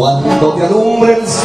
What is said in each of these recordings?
cuando te alumbres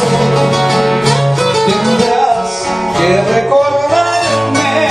tendrás que recordarme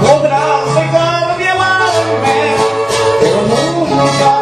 podrás dejar de amarme pero nunca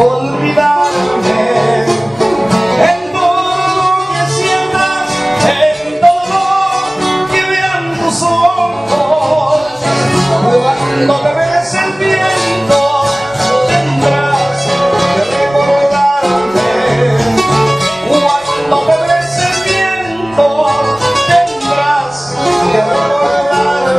olvidarme. En todo lo que sientas en todo que vean tus ojos cuando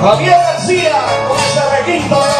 Javier García con ese requinto de.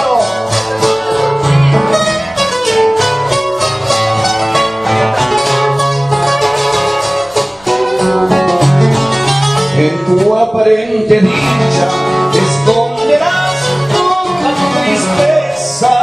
En tu aparente dicha esconderás toda tu tristeza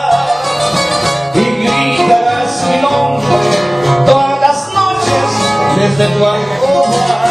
y gritarás mi nombre todas las noches desde tu alcoba.